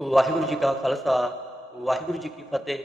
ਵਾਹਿਗੁਰੂ ਜੀ ਕਾ ਖਾਲਸਾ, ਵਾਹਿਗੁਰੂ ਜੀ ਕੀ ਫਤਿਹ।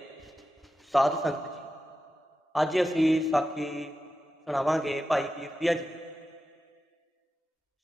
ਸਾਧ ਸੰਗਤ ਜੀ, ਅੱਜ ਅਸੀਂ ਸਾਖੀ ਸੁਣਾਵਾਂਗੇ ਭਾਈ ਕੀਰਤੀਆ ਜੀ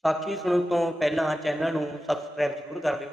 ਸਾਖੀ ਸੁਣਨ ਤੋਂ ਪਹਿਲਾਂ ਚੈਨਲ ਨੂੰ ਸਬਸਕ੍ਰਾਈਬ ਜ਼ਰੂਰ ਕਰ ਲਿਓ।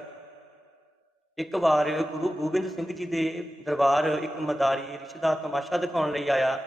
ਇੱਕ ਵਾਰ ਗੁਰੂ ਗੋਬਿੰਦ ਸਿੰਘ ਜੀ ਦੇ ਦਰਬਾਰ ਇੱਕ ਮਦਾਰੀ ਰਿਸ਼ ਦਾ ਤਮਾਸ਼ਾ ਦਿਖਾਉਣ ਲਈ ਆਇਆ।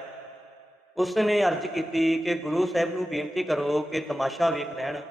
ਉਸ ਨੇ ਅਰਜ਼ ਕੀਤੀ ਕਿ ਗੁਰੂ ਸਾਹਿਬ ਨੂੰ ਬੇਨਤੀ ਕਰੋ ਕਿ ਤਮਾਸ਼ਾ ਵੇਖ ਲੈਣ।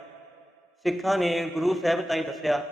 ਸਿੱਖਾਂ ਨੇ ਗੁਰੂ ਸਾਹਿਬ ਤਾਈਂ ਦੱਸਿਆ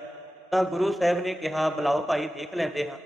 ਤਾਂ ਗੁਰੂ ਸਾਹਿਬ ਨੇ ਕਿਹਾ, ਬੁਲਾਓ ਭਾਈ, ਦੇਖ ਲੈਂਦੇ ਹਾਂ।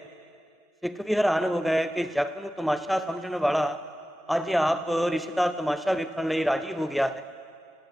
ਸਿੱਖ ਵੀ ਹੈਰਾਨ ਹੋ ਗਏ ਕਿ ਜਗਤ ਨੂੰ ਤਮਾਸ਼ਾ ਸਮਝਣ ਵਾਲਾ ਅੱਜ ਆਪ ਰਿਸ਼ ਦਾ ਤਮਾਸ਼ਾ ਵੇਖਣ ਲਈ ਰਾਜੀ ਹੋ ਗਿਆ ਹੈ।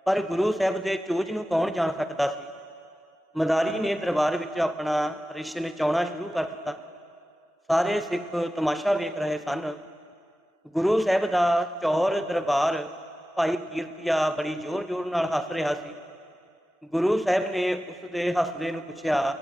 ਪਰ ਗੁਰੂ ਸਾਹਿਬ ਦੇ ਚੋਜ ਨੂੰ ਕੌਣ ਜਾਣ ਸਕਦਾ ਸੀ? ਮਦਾਰੀ ਨੇ ਦਰਬਾਰ ਵਿੱਚ ਆਪਣਾ ਰਿਸ਼ ਨਚਾਉਣਾ ਸ਼ੁਰੂ ਕਰ ਦਿੱਤਾ। ਸਾਰੇ ਸਿੱਖ ਤਮਾਸ਼ਾ ਵੇਖ ਰਹੇ ਸਨ। ਗੁਰੂ ਸਾਹਿਬ ਦਾ ਚੌਰ ਦਰਬਾਰ ਭਾਈ ਕੀਰਤੀਆ ਬੜੀ ਜ਼ੋਰ-ਜ਼ੋਰ ਨਾਲ ਹੱਸ ਰਿਹਾ ਸੀ। ਗੁਰੂ ਸਾਹਿਬ ਨੇ ਉਸ ਦੇ ਹੱਸਦੇ ਨੂੰ ਪੁੱਛਿਆ,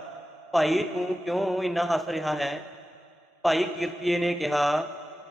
ਭਾਈ, ਤੂੰ ਕਿਉਂ ਇੰਨਾ ਹੱਸ ਰਿਹਾ ਹੈ? ਭਾਈ ਕੀਰਤੀਏ ਨੇ ਕਿਹਾ,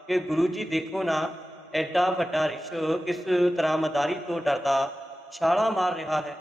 ਕਿ ਗੁਰੂ ਜੀ ਦੇਖੋ ਨਾ, ਐਡਾ ਵੱਡਾ ਰਿਸ਼ ਕਿਸ ਤਰ੍ਹਾਂ ਮਦਾਰੀ ਤੋਂ ਡਰਦਾ, ਛਾਲਾ ਮਾਰ ਰਿਹਾ ਹੈ।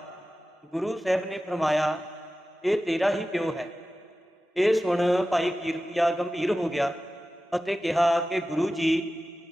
ਗੁਰੂ ਸਾਹਿਬ ਨੇ ਫਰਮਾਇਆ, ਇਹ ਤੇਰਾ ਹੀ ਪਿਓ ਹੈ। ਇਹ ਸੁਣ ਭਾਈ ਕੀਰਤੀਆ ਗੰਭੀਰ ਹੋ ਗਿਆ ਅਤੇ ਕਿਹਾ ਕਿ ਗੁਰੂ ਜੀ,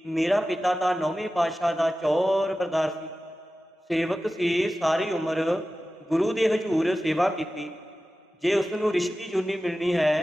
ਮੇਰਾ ਪਿਤਾ ਤਾਂ ਨੌਵੇਂ ਪਾਤਸ਼ਾਹ ਦਾ ਚੌਰ ਬਰਦਾਰ ਸੀ। ਸੇਵਕ ਸੀ, ਸਾਰੀ ਉਮਰ ਗੁਰੂ ਦੇ ਹਜ਼ੂਰ ਸੇਵਾ ਕੀਤੀ। ਜੇ ਉਸ ਨੂੰ ਰਿਸ਼ਤੀ ਜੁਨੀ ਮਿਲਣੀ ਹੈ,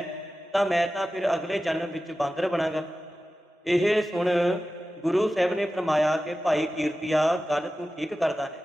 ਤਾਂ ਮੈਂ ਤਾਂ ਫਿਰ ਅਗਲੇ ਜਨਮ ਵਿੱਚ ਬਾਂਦਰ ਬਣਾਂਗਾ। ਇਹ ਸੁਣ ਗੁਰੂ ਸਾਹਿਬ ਨੇ ਫਰਮਾਇਆ ਕਿ, ਭਾਈ ਕੀਰਤੀਆ, ਗੱਲ ਤੂੰ ਠੀਕ ਕਰਦਾ ਹੈ।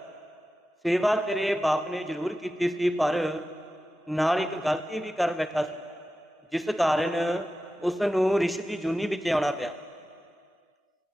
ਸੇਵਾ ਤੇਰੇ ਬਾਪ ਨੇ ਜ਼ਰੂਰ ਕੀਤੀ ਸੀ, ਪਰ ਨਾਲ ਇੱਕ ਗਲਤੀ ਵੀ ਕਰ ਬੈਠਾ ਸੀ, ਜਿਸ ਕਾਰਨ ਉਸ ਨੂੰ ਰਿਸ਼ ਦੀ ਜੂਨੀ ਵਿੱਚ ਆਉਣਾ ਪਿਆ।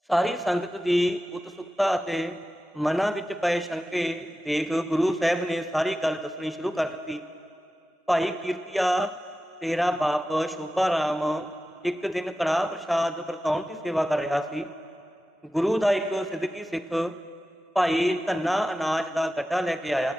ਸਾਰੀ ਸੰਗਤ ਦੀ ਉਤਸੁਕਤਾ ਅਤੇ ਮਨਾਂ ਵਿੱਚ ਪਏ ਸ਼ੰਕੇ ਦੇਖ ਗੁਰੂ ਸਾਹਿਬ ਨੇ ਸਾਰੀ ਗੱਲ ਦੱਸਣੀ ਸ਼ੁਰੂ ਕਰ ਦਿੱਤੀ। ਭਾਈ ਕੀਰਤੀਆ, ਤੇਰਾ ਬਾਪ ਸ਼ੋਭਾ ਰਾਮ ਇੱਕ ਦਿਨ ਕੜਾਹ ਪ੍ਰਸ਼ਾਦ ਵਰਤਾਉਣ ਦੀ ਸੇਵਾ ਕਰ ਰਿਹਾ ਸੀ। ਗੁਰੂ ਦਾ ਇੱਕ ਸਿੱਧਕੀ ਸਿੱਖ ਭਾਈ ਧੰਨਾ ਅਨਾਜ ਦਾ ਗੱਡਾ ਲੈ ਕੇ ਆਇਆ।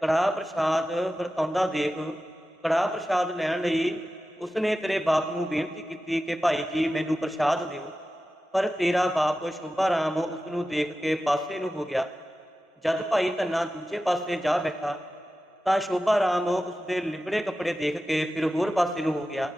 ਕੜਾਹ ਪ੍ਰਸ਼ਾਦ ਵਰਤਾਉਂਦਾ ਦੇਖ ਕੜਾਹ ਪ੍ਰਸ਼ਾਦ ਲੈਣ ਲਈ ਉਸਨੇ ਤੇਰੇ ਬਾਪ ਨੂੰ ਬੇਨਤੀ ਕੀਤੀ ਕਿ ਭਾਈ ਜੀ ਮੈਨੂੰ ਪ੍ਰਸ਼ਾਦ ਦਿਓ। ਪਰ ਤੇਰਾ ਬਾਪ ਸ਼ੋਭਾ ਰਾਮ ਉਸ ਨੂੰ ਦੇਖ ਕੇ ਪਾਸੇ ਨੂੰ ਹੋ ਗਿਆ। ਜਦ ਭਾਈ ਧੰਨਾ ਦੂਜੇ ਪਾਸੇ ਜਾ ਬੈਠਾ, ਤਾਂ ਸ਼ੋਭਾ ਰਾਮ ਉਸ ਦੇ ਲਿਬੜੇ ਕੱਪੜੇ ਦੇਖ ਕੇ ਫਿਰ ਹੋਰ ਪਾਸੇ ਨੂੰ ਹੋ ਗਿਆ।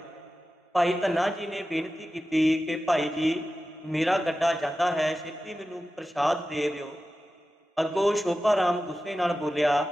ਭਾਈ ਧੰਨਾ ਜੀ ਨੇ ਬੇਨਤੀ ਕੀਤੀ ਕਿ ਭਾਈ ਜੀ, ਮੇਰਾ ਗੱਡਾ ਜਾਂਦਾ ਹੈ, ਛੇਤੀ ਮੈਨੂੰ ਪ੍ਰਸ਼ਾਦ ਦੇ ਦਿਓ। ਅੱਗੋਂ ਸ਼ੋਭਾ ਰਾਮ ਗੁੱਸੇ ਨਾਲ ਬੋਲਿਆ,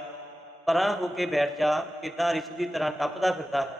ਪਰਾਂ ਹੋ ਕੇ ਬੈਠ ਜਾ, ਕਿਦਾਂ ਰਿਸ਼ ਦੀ ਤਰ੍ਹਾਂ ਟੱਪਦਾ ਫਿਰਦਾ ਹੈ।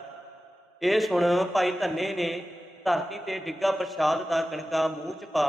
ਇਹ ਸੁਣ ਭਾਈ ਧੰਨੇ ਨੇ ਧਰਤੀ ਤੇ ਡਿੱਗਾ ਪ੍ਰਸ਼ਾਦ ਦਾ ਕਣਕਾ ਮੂੰਹ ਚ ਪਾ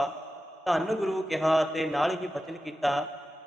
ਧੰਨ ਗੁਰੂ ਕਿਹਾ ਤੇ ਨਾਲ ਹੀ ਬਚਨ ਕੀਤਾ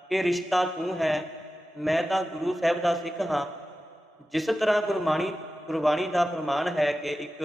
ਕਿ ਰਿਸ਼ਤਾ ਤੂੰ ਹੈ, ਮੈਂ ਤਾਂ ਗੁਰੂ ਸਾਹਿਬ ਦਾ ਸਿੱਖ ਹਾਂ। ਜਿਸ ਤਰ੍ਹਾਂ ਗੁਰਬਾਣੀ ਗੁਰਬਾਣੀ ਦਾ ਪ੍ਰਮਾਣ ਹੈ ਕਿ ਇੱਕ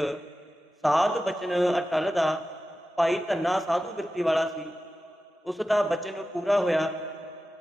ਸਾਧ ਬਚਨ ਅਟਲ ਦਾ ਭਾਈ ਧੰਨਾ ਸਾਧੂ ਗਿਰਤੀ ਵਾਲਾ ਸੀ, ਉਸ ਦਾ ਬਚਨ ਪੂਰਾ ਹੋਇਆ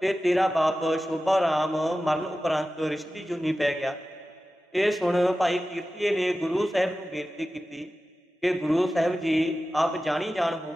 ਤੇ ਤੇਰਾ ਬਾਪ ਸ਼ੋਭਾ ਰਾਮ ਮਰਨ ਉਪਰੰਤ ਰਿਸ਼ਤੀ ਜੁਨੀ ਪੈ ਗਿਆ। ਇਹ ਸੁਣ ਭਾਈ ਕੀਰਤੀਏ ਨੇ ਗੁਰੂ ਸਾਹਿਬ ਨੂੰ ਬੇਨਤੀ ਕੀਤੀ ਕਿ ਗੁਰੂ ਸਾਹਿਬ ਜੀ ਆਪ ਜਾਣੀ ਜਾਣ ਹੋ,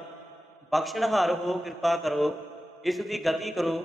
ਬਖਸ਼ਣਹਾਰ ਹੋ, ਕਿਰਪਾ ਕਰੋ, ਇਸ ਦੀ ਗਤੀ ਕਰੋ।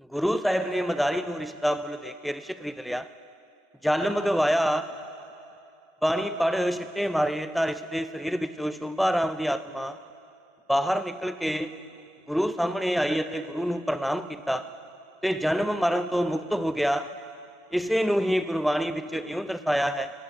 ਗੁਰੂ ਸਾਹਿਬ ਨੇ ਮਦਾਰੀ ਨੂੰ ਰਿਸ਼ਤਾ ਮੁੱਲ ਦੇ ਕੇ ਰਿਸ਼ ਖਰੀਦ ਲਿਆ। ਜਲ ਮਗਵਾਇਆ, ਬਾਣੀ ਪੜ ਛਿੱਟੇ ਮਾਰੇ ਤਾਂ ਰਿਸ਼ ਦੇ ਸਰੀਰ ਵਿੱਚੋਂ ਸ਼ੋਭਾ ਰਾਮ ਦੀ ਆਤਮਾ ਬਾਹਰ ਨਿਕਲ ਕੇ ਗੁਰੂ ਸਾਹਮਣੇ ਆਈ ਅਤੇ ਗੁਰੂ ਨੂੰ ਪ੍ਰਣਾਮ ਕੀਤਾ ਤੇ ਜਨਮ ਮਰਨ ਤੋਂ ਮੁਕਤ ਹੋ ਗਿਆ। ਇਸੇ ਨੂੰ ਹੀ ਗੁਰਬਾਣੀ ਵਿੱਚ ਇਉਂ ਦਰਸਾਇਆ ਹੈ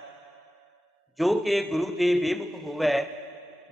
ਜੋ ਕਿ ਗੁਰੂ ਦੇ ਬੇਮੁਖ ਹੋਵੇ,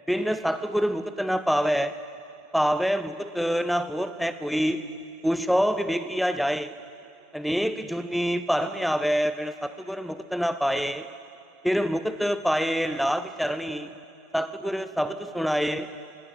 ਬਿਨ ਸਤਿਗੁਰ ਮੁਕਤ ਨਾ ਪਾਵੇ ਪਾਵੇ ਮੁਕਤ ਨਾ ਹੋਰ ਥੈ ਕੋਈ ਪੁਛੋ ਵਿਵੇਕੀਆ ਜਾਏ, ਅਨੇਕ ਜੁਨੀ ਭਰਮ ਆਵੇ, ਬਿਨ ਸਤਿਗੁਰ ਮੁਕਤ ਨਾ ਪਾਏ, ਫਿਰ ਮੁਕਤ ਪਾਏ ਲਾਗ ਚਰਣੀ, ਸਤਿਗੁਰ ਸ਼ਬਦ ਸੁਣਾਏ,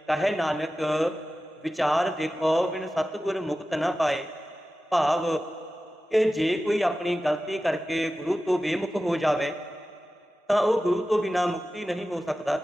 ਕਹੇ ਨਾਨਕ, ਵਿਚਾਰ ਦੇਖੋ ਬਿਨ ਸਤਿਗੁਰ ਮੁਕਤ ਨਾ ਪਾਏ, ਭਾਵ ਇਹ ਜੇ ਕੋਈ ਆਪਣੀ ਗਲਤੀ ਕਰਕੇ ਗੁਰੂ ਤੋਂ ਬੇਮੁਖ ਹੋ ਜਾਵੇ ਤਾਂ ਉਹ ਗੁਰੂ ਤੋਂ ਬਿਨਾ ਮੁਕਤੀ ਨਹੀਂ ਹੋ ਸਕਦਾ।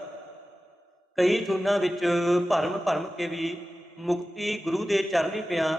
ਕਈ ਜੁਨਾਂ ਵਿੱਚ ਭਰਮ ਭਰਮ ਕੇ ਵੀ ਮੁਕਤੀ ਗੁਰੂ ਦੇ ਚਰਨੀ ਪਿਆ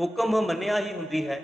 ਹੁਕਮ ਮੰਨਿਆ ਹੀ ਹੁੰਦੀ ਹੈ।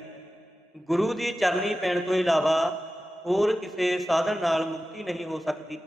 ਗੁਰੂ ਦੀ ਚਰਨੀ ਪੈਣ ਤੋਂ ਇਲਾਵਾ ਹੋਰ ਕਿਸੇ ਸਾਧਨ ਨਾਲ ਮੁਕਤੀ ਨਹੀਂ ਹੋ ਸਕਦੀ।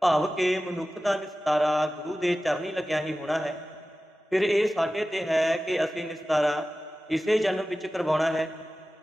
ਭਾਵ ਕਿ ਮਨੁੱਖ ਦਾ ਨਿਸਤਾਰਾ ਗੁਰੂ ਦੇ ਚਰਨੀ ਲੱਗਿਆ ਹੀ ਹੋਣਾ ਹੈ। ਫਿਰ ਇਹ ਸਾਡੇ ਤੇ ਹੈ ਕਿ ਅਸੀਂ ਨਿਸਤਾਰਾ ਇਸੇ ਜਨਮ ਵਿੱਚ ਕਰਵਾਉਣਾ ਹੈ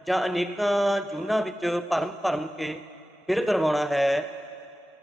ਜਾਂ ਅਨੇਕਾਂ ਜੂਨਾਂ ਵਿੱਚ ਭਰਮ ਭਰਮ ਕੇ ਫਿਰ ਕਰਵਾਉਣਾ ਹੈ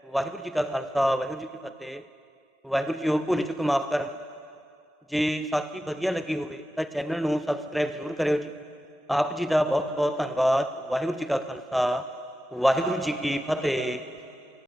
ਵਾਹਿਗੁਰੂ ਜੀ ਕਾ ਖਾਲਸਾ, ਵਾਹਿਗੁਰੂ ਜੀ ਕੀ ਫਤਿਹ। ਵਾਹਿਗੁਰੂ ਜੀ ਉਹ ਭੁੱਲ ਚੁੱਕ ਮਾਫ ਕਰਨ ਜੇ ਸਾਖੀ ਵਧੀਆ ਲੱਗੀ ਹੋਵੇ ਤਾਂ ਚੈਨਲ ਨੂੰ ਸਬਸਕ੍ਰਾਈਬ ਜ਼ਰੂਰ ਕਰਿਓ ਜੀ। ਆਪ ਜੀ ਦਾ ਬਹੁਤ ਬਹੁਤ ਧੰਨਵਾਦ। ਵਾਹਿਗੁਰੂ ਜੀ ਕਾ ਖਾਲਸਾ, ਵਾਹਿਗੁਰੂ ਜੀ ਕੀ ਫਤਿਹ।